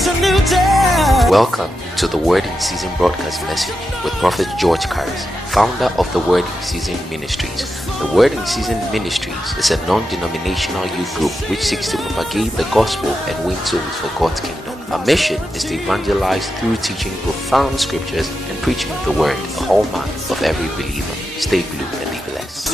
It's a new day. Welcome to the Word in Season broadcast message with Prophet George Karis, founder of the Word in Season Ministries. The Word in Season Ministries is a non denominational youth group which seeks to propagate the gospel and win souls for God's kingdom. Our mission is to evangelize through teaching profound scriptures and preaching the Word, the hallmark of every believer. Stay blue and be blessed.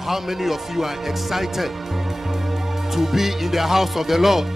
How many of you are excited to be in the house of the Lord?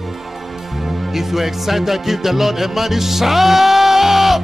If you're excited, give the Lord a mighty shout.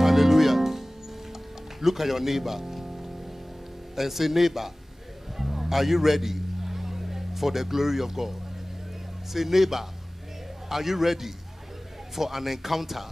Hallelujah. Look at your neighbor and say, Neighbor, are you ready for the glory of God? Say, Neighbor, are you ready for an encounter?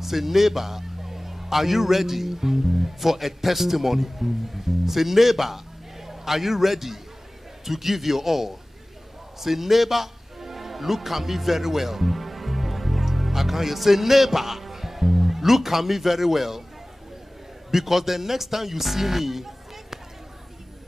Say, Neighbor, are you ready for a testimony? Say, neighbor, are you ready to give your all? Say, neighbor, look at me very well. I can't hear. You. Say, neighbor, look at me very well. Because the next time you see me,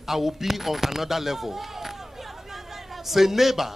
I will be on another level. Say, neighbor,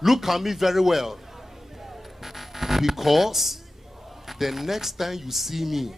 look at me very well. Because the next time you see me,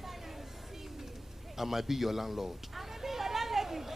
I might be your landlord.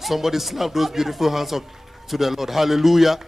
Somebody slap those beautiful hands up to the Lord. Hallelujah.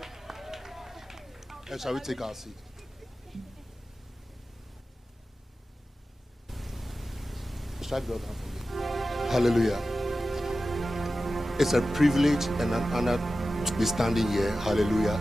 And shall we take our seat? Strike other hand for me. Hallelujah. It's a privilege and an honor to be standing here. Hallelujah.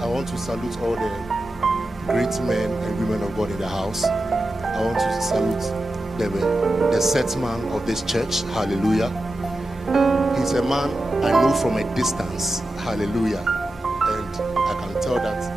I want to salute all the great men and women of God in the house. I want to salute the, eh, the set man of this church. Hallelujah. He's a man I know from a distance. Hallelujah. And I can tell that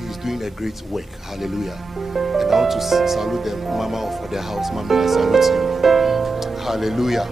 he's doing a great work. Hallelujah. And I want to salute the mama of the house. Mama, I salute you. Hallelujah.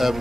Um,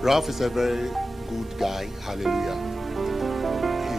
Ralph is a very good guy. Hallelujah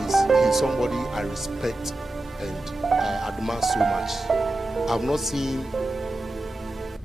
he's, he's somebody I respect and I admire so much. I've not seen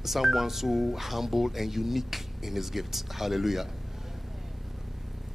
someone so humble and unique in his gifts. Hallelujah.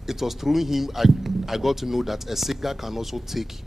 It was through him I, I got to know that a singer can also take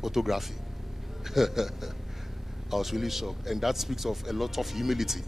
photography. I was really shocked. And that speaks of a lot of humility.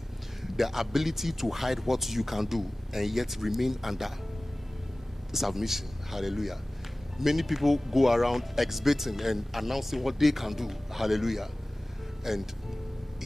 The ability to hide what you can do and yet remain under submission. Hallelujah. Many people go around exhibiting and announcing what they can do. Hallelujah. And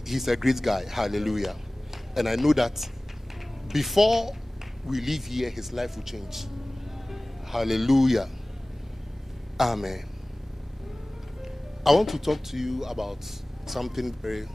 he's a great guy. Hallelujah. And I know that before we leave here, his life will change. Hallelujah. Amen. I want to talk to you about something very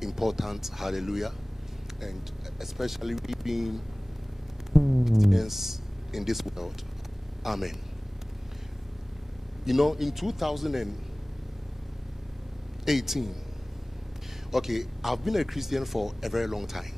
important. Hallelujah. And especially we being Christians in this world. Amen. You know, in 2018, okay, I've been a Christian for a very long time.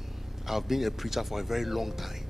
I've been a preacher for a very long time.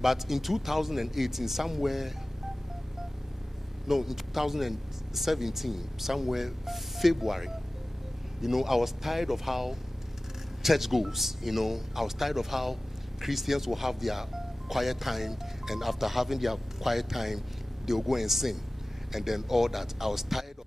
But in 2018, somewhere, no, in 2017, somewhere February, you know, I was tired of how church goes. You know, I was tired of how Christians will have their quiet time, and after having their quiet time, they'll go and sing, and then all that. I was tired of,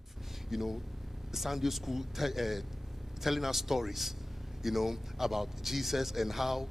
you know, Sunday school uh, telling us stories, you know, about Jesus and how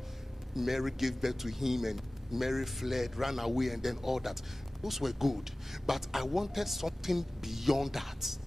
Mary gave birth to him, and Mary fled, ran away, and then all that. Those were good, but I wanted something beyond that.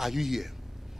Are you here?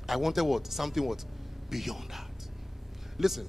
I wanted what? Something what? Beyond that. Listen,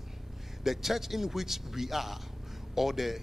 the church in which we are, or the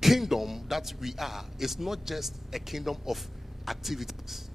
kingdom that we are, is not just a kingdom of activities,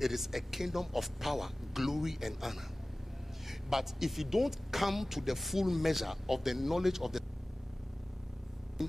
it is a kingdom of power, glory, and honor. But if you don't come to the full measure of the knowledge of the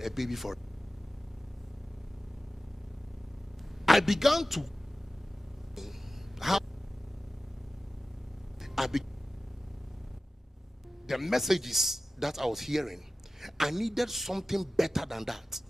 a baby for I began to I the messages that I was hearing, I needed something better than that.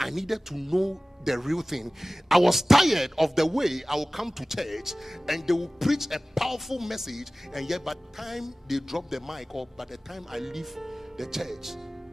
I needed to know the real thing. I was tired of the way I would come to church and they would preach a powerful message, and yet by the time they drop the mic or by the time I leave the church,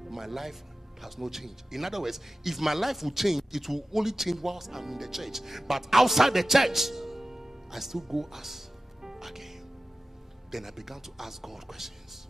my life has no change. In other words, if my life will change, it will only change whilst I'm in the church. But outside the church, I still go as again. Then I began to ask God questions.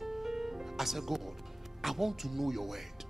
I said, God, I want to know your word.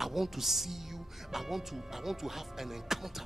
I want to see you. I want to I want to have an encounter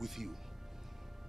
with you.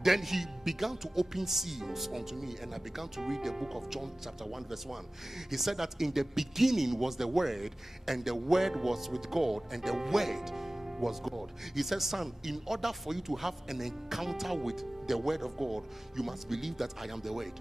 Then he began to open seals unto me, and I began to read the book of John, chapter 1, verse 1. He said that in the beginning was the Word, and the Word was with God, and the Word was God. He said, Son, in order for you to have an encounter with the Word of God, you must believe that I am the Word.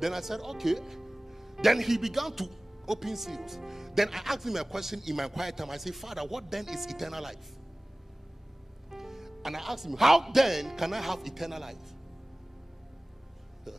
Then I said, Okay. Then he began to open seals. Then I asked him a question in my quiet time. I said, Father, what then is eternal life? And I asked him, How then can I have eternal life?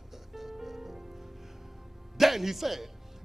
then he said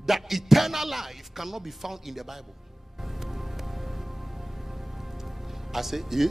that eternal life cannot be found in the Bible. I said, Eh?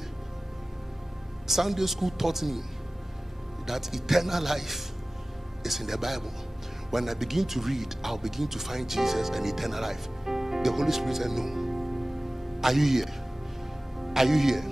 Sunday school taught me that eternal life is in the Bible. When I begin to read, I'll begin to find Jesus and eternal life. The Holy Spirit said, No. Are you here? Are you here?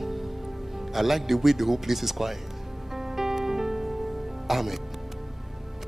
I like the way the whole place is quiet. Amen.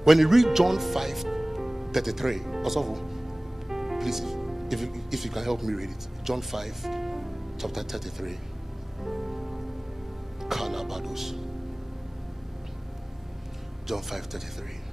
When you read John 5 33, also, please, if you, if you can help me read it. John 5, chapter 33. Kalabados. John 5 33.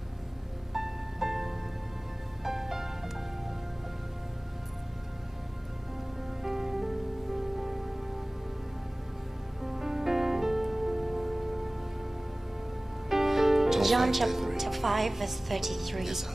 5, verse 33. Yes.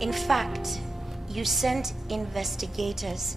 In fact, you sent investigators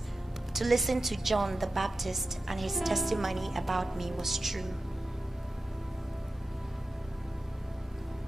to listen to John the Baptist, and his testimony about me was true.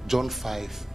John 5.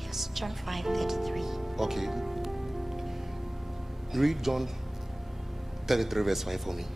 Yes, John 5, 33. Okay. Read John 33, verse 5 for me.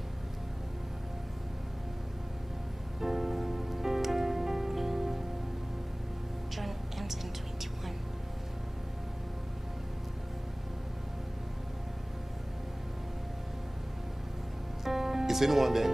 Is anyone there?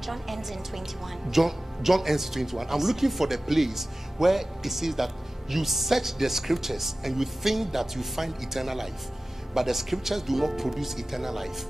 John ends in 21. John John ends 21. I'm looking for the place where it says that you search the scriptures and you think that you find eternal life, but the scriptures do not produce eternal life.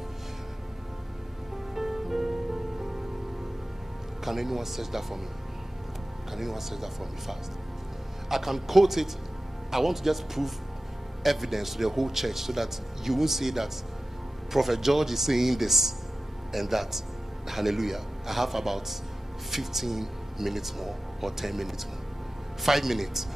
Can anyone search that for me? Can anyone search that for me fast? I can quote it. I want to just prove evidence to the whole church so that you won't say that Prophet George is saying this and that. Hallelujah. I have about 15 minutes more or 10 minutes more. Five minutes.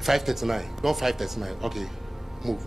539. Not 539. Okay. Move.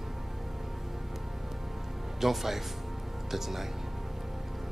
John 539.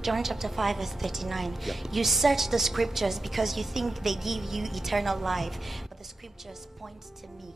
John chapter 5, verse 39. Yep. You search the scriptures because you think they give you eternal life, but the scriptures point to me.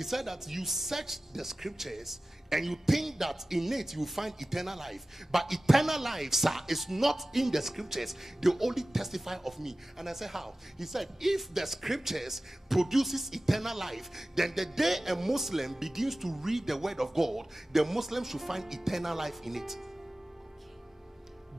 He said that you search the scriptures and you think that in it you find eternal life. But eternal life, sir, is not in the scriptures. They only testify of me. And I said, How? He said, If the scriptures produces eternal life, then the day a Muslim begins to read the word of God, the Muslim should find eternal life in it.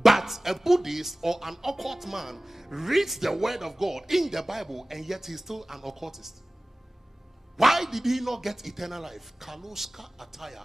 But a Buddhist or an occult man reads the word of God in the Bible and yet he's still an occultist. Why did he not get eternal life? Kaloska Ataya.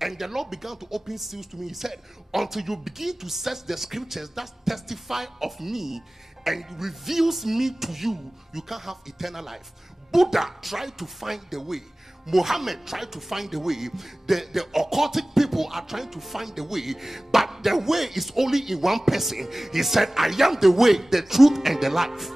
And the Lord began to open seals to me. He said, Until you begin to search the scriptures that testify of me and reveals me to you, you can't have eternal life. Buddha tried to find the way. Muhammad tried to find the way. The, the occultic people are trying to find the way, but the way is only in one person. He said, I am the way, the truth, and the life.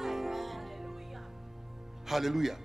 Hallelujah.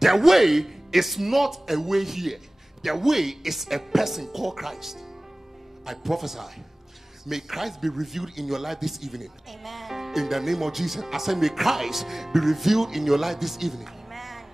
The way is not a way here. The way is a person called Christ. I prophesy. May Christ be revealed in your life this evening. Amen. In the name of Jesus. I say, may Christ be revealed in your life this evening. Amen.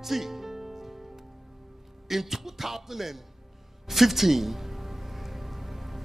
See, in 2015,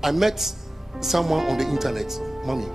I met someone on the internet, mommy.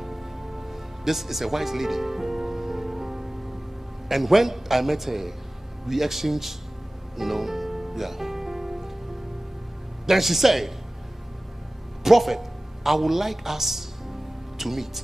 This is a wise lady. And when I met her, we exchanged, you know, yeah. Then she said, Prophet, I would like us to meet.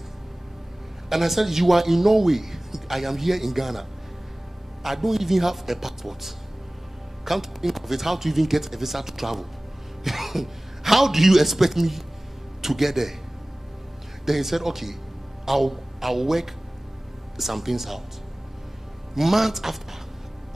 And I said, You are in Norway. I am here in Ghana. I don't even have a passport. Can't think of it how to even get a visa to travel. how do you expect me to get there? Then he said, Okay, I'll I'll work some things out. Months after,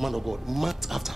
man of God, months after,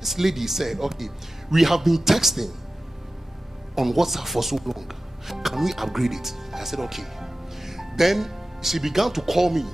this lady said, Okay, we have been texting on WhatsApp for so long. Can we upgrade it? I said, Okay. Then she began to call me.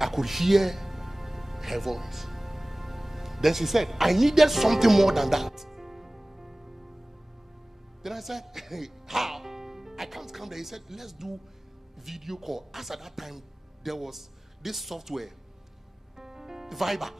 I could hear her voice. Then she said, I needed something more than that. Then I said, hey, How? I can't come there. He said, Let's do video call. As at that time, there was this software, Viber.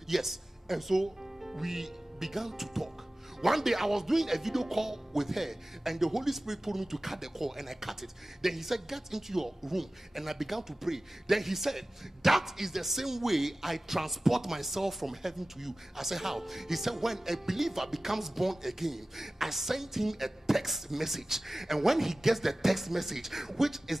Yes. And so we began to talk. One day I was doing a video call with her, and the Holy Spirit told me to cut the call, and I cut it. Then he said, Get into your room, and I began to pray. Then he said, That is the same way I transport myself from heaven to you. I said, How? He said, When a believer becomes born again, I sent him a text message, and when he gets the text message, which is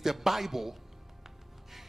the Bible,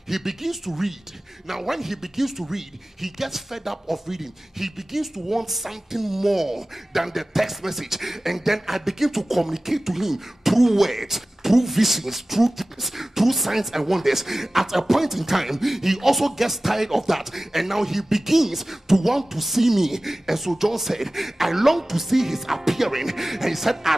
he begins to read. Now, when he begins to read, he gets fed up of reading. He begins to want something more than the text message. And then I begin to communicate to him through words, through visions, through things, through signs and wonders. At a point in time, he also gets tired of that. And now he begins to want to see me. And so John said, I long to see his appearing. And he said, I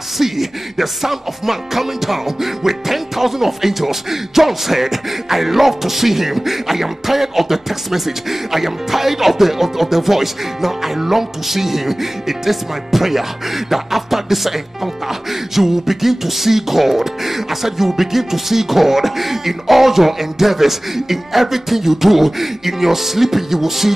see the Son of Man coming down with 10,000 of angels. John said, I love to see him. I am tired of the text message. I am tired of the of, of the voice. Now I long to see him. It is my prayer that after this encounter, you will begin to see God. I said you will begin to see God in all your endeavors, in everything you do. In your sleeping, you will see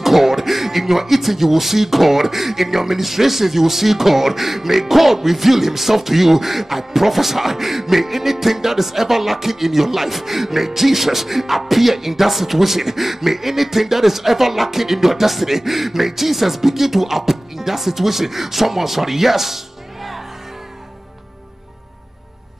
God. In your eating, you will see God. In your ministrations, you will see God. May God reveal Himself to you. I prophesy. May anything that is ever lacking in your life, may Jesus appear in that situation. May anything that is ever lacking in your destiny, may Jesus begin to up in that situation. Someone sorry, yes.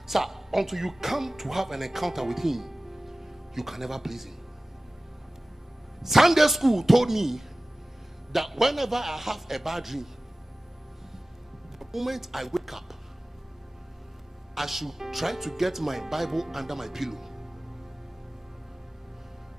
Sir, until you come to have an encounter with him, you can never please him. Sunday school told me that whenever I have a bad dream, the moment I wake up, I should try to get my Bible under my pillow.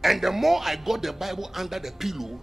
And the more I got the Bible under the pillow,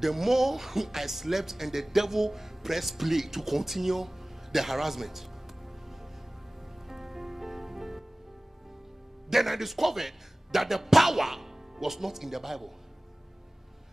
the more I slept, and the devil pressed play to continue the harassment. Then I discovered that the power was not in the Bible.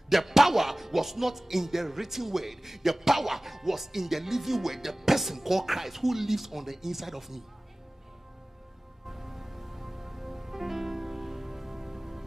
The power was not in the written word. The power was in the living word, the person called Christ who lives on the inside of me.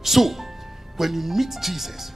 So, when you meet Jesus,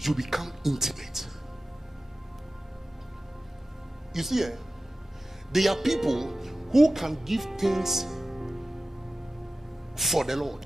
you become intimate. You see, eh, there are people who can give things for the Lord,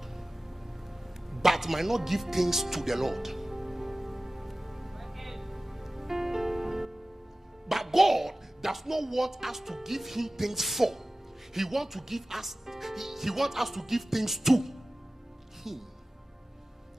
but might not give things to the Lord. But God does not want us to give Him things for. He wants to give us. He, he wants us to give things to Him.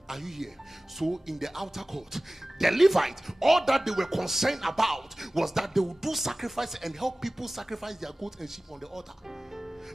Are you here? So, in the outer court, the Levite, all that they were concerned about was that they would do sacrifice and help people sacrifice their goats and sheep on the altar.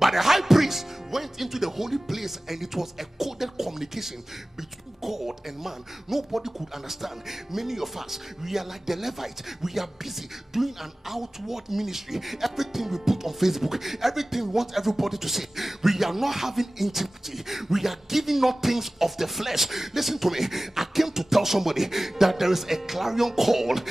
But the high priest went into the holy place and it was a coded communication between God and man. Nobody could understand. Many of us, we are like the Levites. We are busy doing an outward ministry. Everything we put on Facebook, everything we want everybody to see. We are not having intimacy. We are giving not things of the flesh. Listen to me. I came to tell somebody that there is a clarion call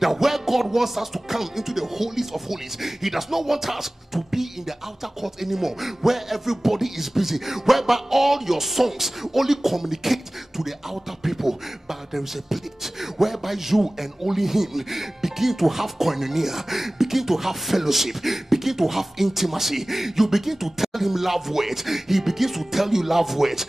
that where God wants us to come into the holies of holies, He does not want us to be in the outer court anymore where everybody is busy, whereby all your songs only communicate to the outer people. But there is a place whereby you and only Him begin to have koinonia, begin to have fellowship, begin to have intimacy. You begin to tell Him love words, He begins to tell you love words.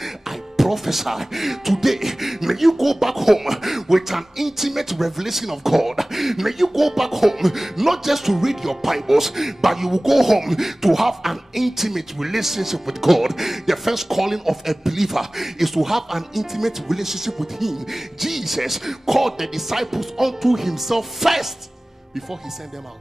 I prophesy today may you go back home with an intimate revelation of God. May you go back home not just to read your Bibles, but you will go home to have an intimate relationship with God. The first calling of a believer is to have an intimate relationship with Him. Jesus called the disciples unto Himself first before He sent them out.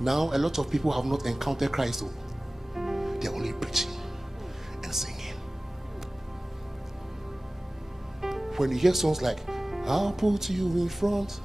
Now, a lot of people have not encountered Christ, though. When you hear songs like, I'll put you in front,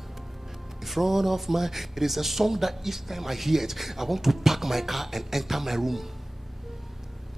in front of my. It is a song that each time I hear it, I want to park my car and enter my room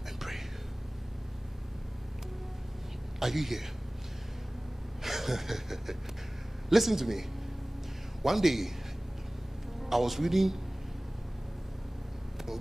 and pray. Are you here? Listen to me. One day, I was reading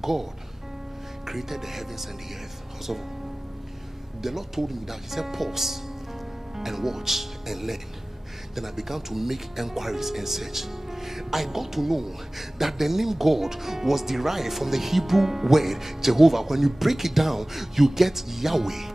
God created the heavens and the earth. The Lord told me that He said, pause and watch and learn. Then I began to make inquiries and search. I got to know that the name God was derived from the Hebrew word Jehovah. When you break it down, you get Yahweh.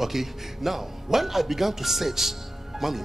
Okay, now when I began to search, mommy,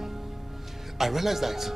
I realized that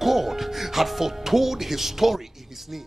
God had foretold his story in his name.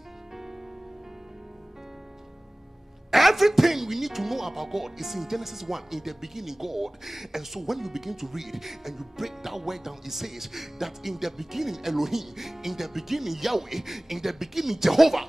Everything we need to know about God is in Genesis 1. In the beginning, God. And so when you begin to read and you break that word down, it says that in the beginning, Elohim, in the beginning, Yahweh, in the beginning, Jehovah.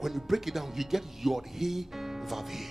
When you break it down, you get Yod He Vavi.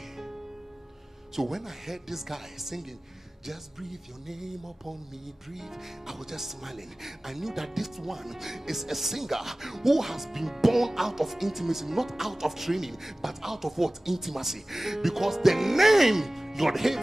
So when I heard this guy singing, just breathe your name upon me, breathe. I was just smiling. I knew that this one is a singer who has been born out of intimacy, not out of training, but out of what? Intimacy. Because the name Yod He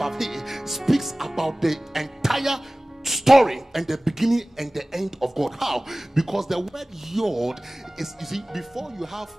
speaks about the entire story and the beginning and the end of God. How? Because the word Yod is, you see, before you have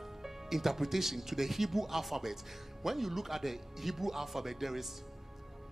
interpretation to the Hebrew alphabet, when you look at the Hebrew alphabet, there is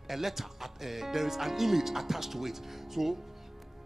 a letter, uh, there is an image attached to it. So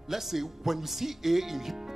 let's say when you see A in Hebrew,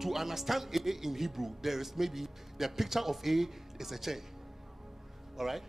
to understand A in Hebrew, there is maybe the picture of A is a chair. All right.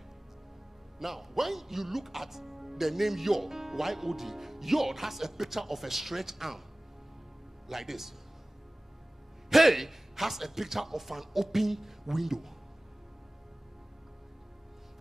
Now, when you look at the name Yod, Y O D, Yod has a picture of a stretched arm like this. Hey has a picture of an open window.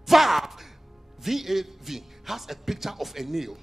Vav V-A-V has a picture of a nail.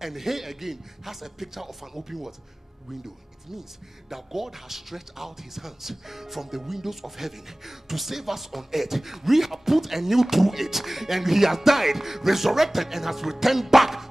And here again has a picture of an open what? Window. It means that God has stretched out his hands from the windows of heaven to save us on earth. We have put a new through it, and he has died, resurrected, and has returned back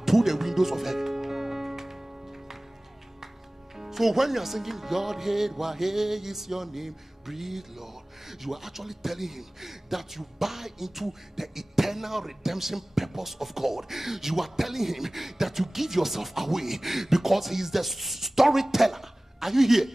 So when you are singing, God head, why is your name? Breathe, Lord you are actually telling him that you buy into the eternal redemption purpose of God. You are telling him that you give yourself away because he is the storyteller. Are you here?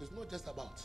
It's not just about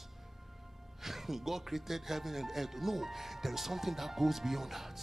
God created heaven and earth. No, there is something that goes beyond that.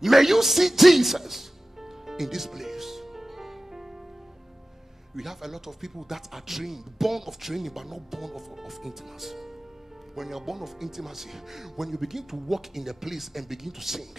May you see Jesus in this place we have a lot of people that are trained, born of training, but not born of, of intimacy. When you're born of intimacy, when you begin to walk in the place and begin to sing,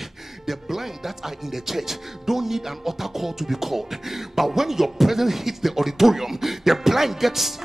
the blind that are in the church don't need an altar call to be called. But when your presence hits the auditorium, the blind gets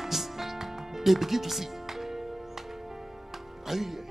they begin to see. Are you here?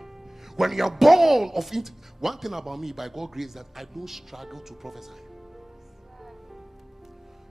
When you're born of it, one thing about me, by God's grace, that I don't struggle to prophesy.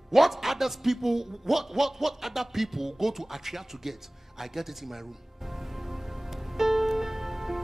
What others people, what what what other people go to Atria to get, I get it in my room.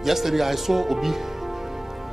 Yesterday I saw Obi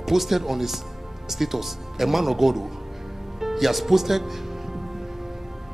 posted on his status, a man of God. Oh. He has posted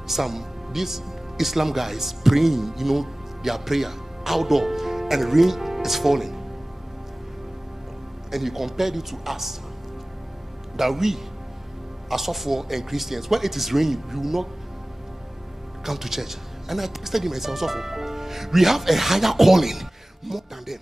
some these Islam guys praying, you know, their prayer outdoor, and rain is falling. And he compared it to us that we Asofo and Christians, when it is raining, you will not come to church. And I texted him and said, Asofo, we have a higher calling more than them.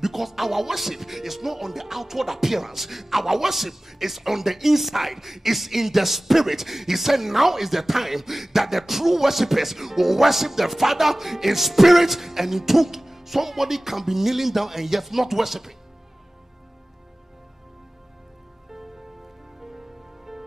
Because our worship is not on the outward appearance, our worship is on the inside, it's in the spirit. He said, Now is the time that the true worshippers will worship the Father in spirit and in truth. Somebody can be kneeling down and yet not worshiping.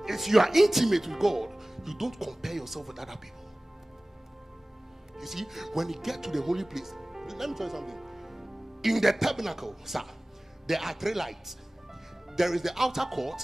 If you are intimate with God, you don't compare yourself with other people. You see, when you get to the holy place, let me tell you something. In the tabernacle, sir, there are three lights. There is the outer court,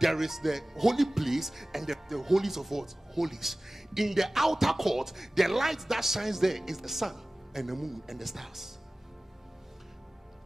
there is the holy place, and the, the holies of what? Holies. In the outer court, the light that shines there is the sun and the moon and the stars.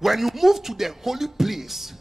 When you move to the holy place,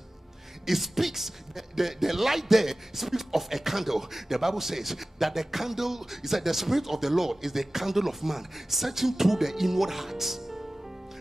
it speaks the, the, the, light there speaks of a candle. The bible says that the candle is that the spirit of the lord is the candle of man searching through the inward hearts.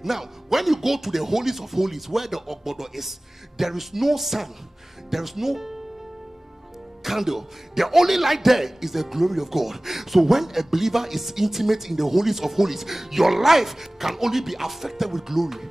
Now when you go to the holies of holies where the ogbodo is there is no sun there is no candle. The only light there is the glory of god. So when a believer is intimate in the holies of holies your life can only be affected with glory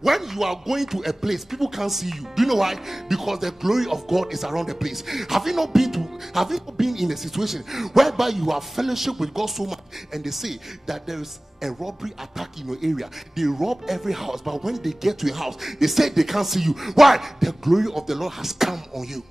when you are going to a place people can't see you. Do you know why? Because the glory of god is around the place. Have you not been to have you not been in a situation whereby you have fellowship with god so much and they say that there is a robbery attack in your area? They rob every house but when they get to a house they say they can't see you. Why? The glory of the lord has come on you.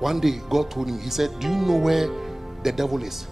One day god told him he said do you know where the devil is?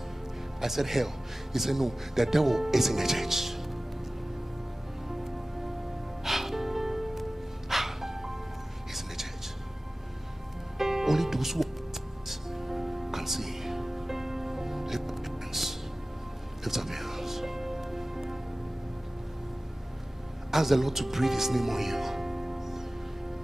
I said, Hell. He said, No, the devil is in the church. He's in the church. Only those who can see. Lift up your hands. Lift up your hands. Ask the Lord to breathe his name on you.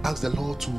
Ask the Lord to,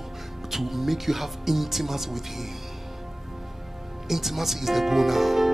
to make you have intimacy with him. Intimacy is the goal now.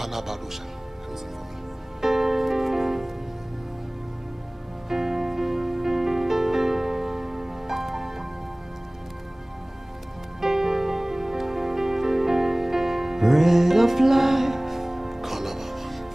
Kalabadosha. Come sing for me. Bread of life, Kalababa.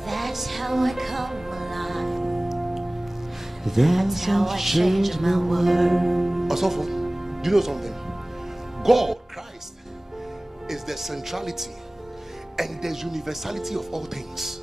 That's how I come alive. that's how how I change change my my world. Asofo, do you know something? God, Christ, is the centrality and the universality of all things.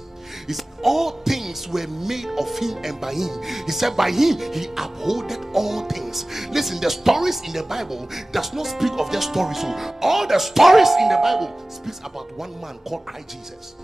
Is all things were made of him and by him. He said, by him he upholded all things. Listen, the stories in the Bible does not speak of just stories. So all the stories in the Bible speaks about one man called Christ Jesus.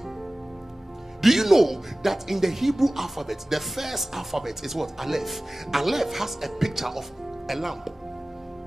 Do you know that in the Hebrew alphabet, the first alphabet is what? Aleph. Aleph has a picture of a lamb,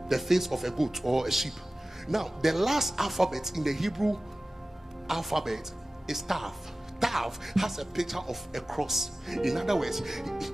the face of a goat or a sheep. Now, the last alphabet in the Hebrew alphabet is Tav. Tav has a picture of a cross. In other words,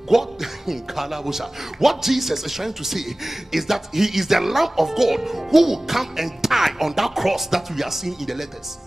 God, what Jesus is trying to say is that He is the Lamb of God who will come and die on that cross that we are seeing in the letters.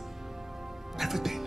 Everything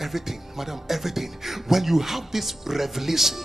everything, madam, everything. When you have this revelation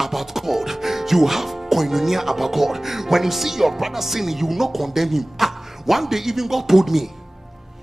about God, you have koinonia about God. When you see your brother sinning, you will not condemn him. Ah, one day, even God told me,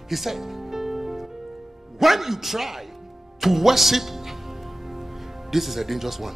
He said, When you try to worship, this is a dangerous one.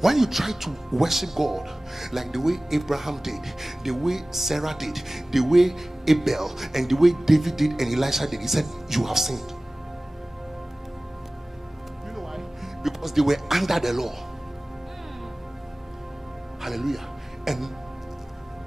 When you try to worship God like the way Abraham did, the way Sarah did, the way Abel, and the way David did, and Elisha did, he said, You have sinned. You know why? Because they were under the law. Hallelujah. And,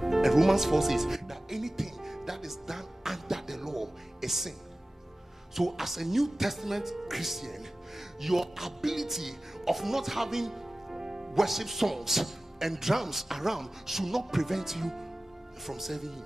and Romans 4 says that anything that is done under the law is sin. So, as a New Testament Christian, your ability of not having worship songs and drums around should not prevent you from serving Him.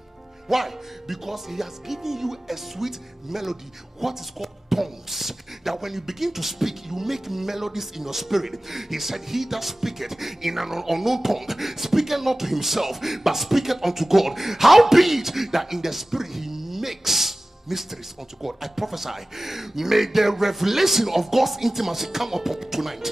Why? Because He has given you a sweet melody, what is called tongues. That when you begin to speak, you make melodies in your spirit. He said, He that speaketh in an unknown tongue, speaketh not to himself, but speaketh unto God. How be it that in the spirit He makes mysteries unto God. I prophesy, may the revelation of God's intimacy come upon tonight.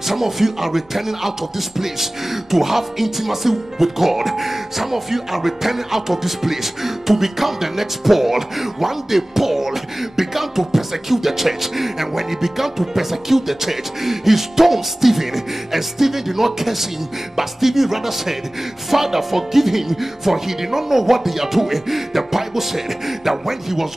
Some of you are returning out of this place to have intimacy with God. Some of you are returning out of this place to become the next Paul. One day, Paul began to persecute the church, and when he began to persecute the church, he stoned Stephen, and Stephen did not curse him, but Stephen rather said, Father, forgive him, for he did not know what they are doing. The Bible said that when he was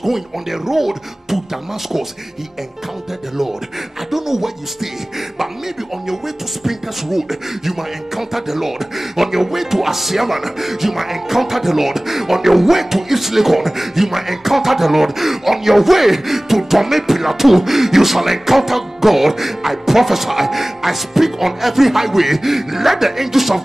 going on the road to Damascus, he encountered the Lord. I don't know where you stay, but maybe on your way to Spintex Road, you might encounter the Lord. On your way to Ashaiman, you might encounter the Lord. On your way to East Legon, you might encounter the Lord. On your way to Tome Pilatu, you shall encounter God. I prophesy, I speak on every highway. Let the angels of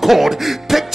God take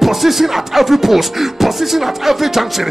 position at every post, position at every junction.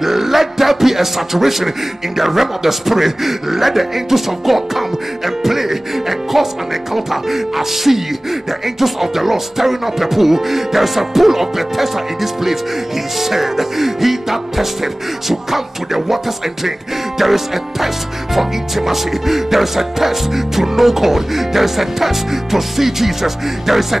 Let there be a saturation in the realm of the spirit. Let the angels of God come and play and cause an encounter. I see the angels of the Lord stirring up a pool. There's a pool of Bethesda in this place. He said, He that tested should come the waters and drink. There is a test for intimacy, there is a test to know God, there is a test to see Jesus, there is a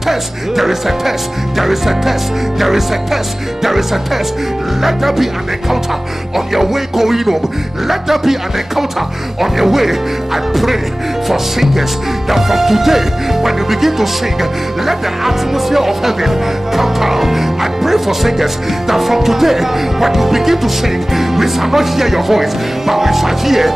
test, there is a test, there is a test, there is a test, there is a test. Let there be an encounter on your way going home. Let there be an encounter on your way. I pray for singers that from today, when you begin to sing, let the atmosphere of heaven come down. I pray for singers that from today, when you begin to sing, we not hear your voice, but we shall hear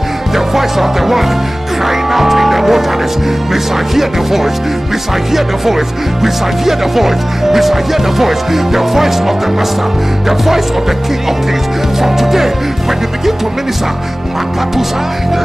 the voice of the one crying out in the wilderness. We shall hear the voice. We shall hear the voice. We shall hear the voice. We shall hear the voice. The voice of the Master. The voice of the King of Kings. From today, when you begin to minister,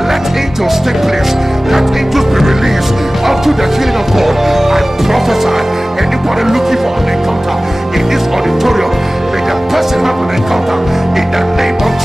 let angels take place. Let angels be released unto the healing of God. I prophesy.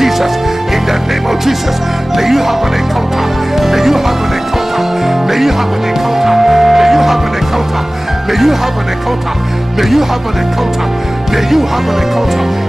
Jesus. In the name of Jesus, may you have an encounter. May you have an encounter. May you have an encounter. May you have an encounter. May you have an encounter. May you have an encounter. May you have an encounter.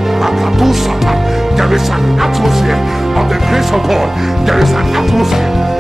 There is an atmosphere of the grace of God. There is an atmosphere.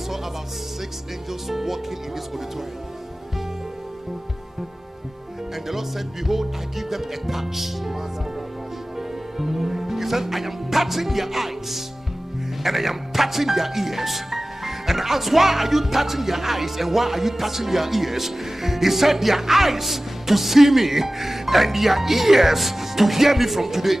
Their ears to hear me from today.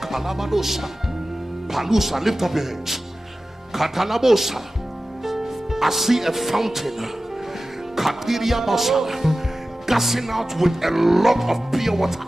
Kalabadosa. Palusa, lift up your hands. Katalabosa. I see a fountain. Katiria Basa. Gushing out with a lot of pure water.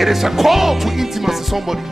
It is a call to intimacy, somebody.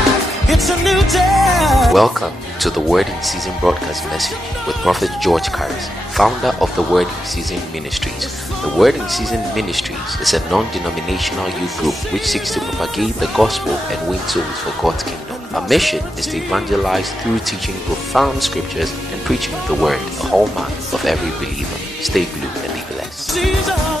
Welcome to the Word in Season broadcast message with Prophet George Karis, founder of the Word in Season Ministries. The Word in Season Ministries is a non denominational youth group which seeks to propagate the gospel and win souls for God's kingdom. Our mission is to evangelize through teaching profound scriptures and preaching the Word, the hallmark of every believer. Stay blue and be blessed.